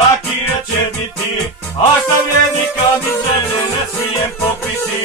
rakija će biti, a šta vrijedi kad iz žene ne smijem popiti,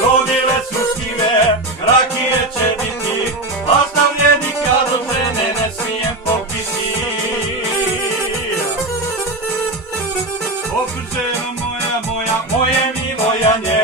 rodile su skive, rakije će biti, a šta vrijedi kad od žene ne smijem popiti. Okruženo moja, moja, moje milojanje,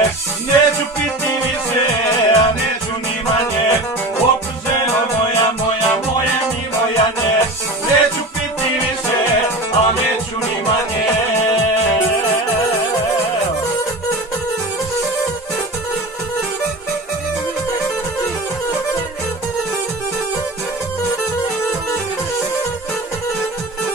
neću piti više, a neću ni manje. Okruženo moja, moja, moje milojanje, neću piti više, a neću ni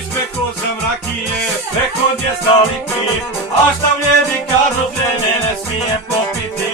Ispekao sam rakije, preko dvijesta litri, a šta vrijedi kad od žene ne smijem popiti.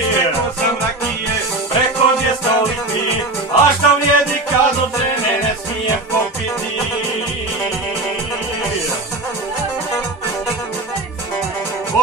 Ispekao sam rakije, preko dvijesta litri, a šta vrijedi kad od žene ne smijem popiti.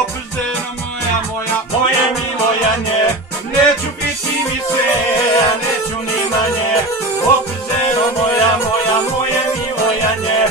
Opušteno moja, moja, moje milojanje, neću piti više,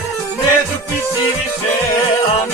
milojanje, neću piti više, a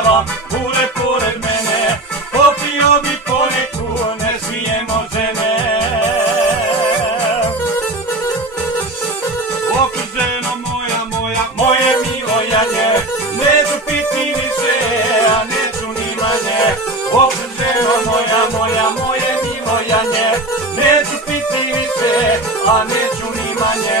Okruženo moja, moja, moje milojanje, neću piti više, a neću ni manje.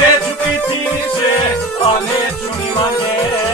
Neću piti više, a neću ni manje.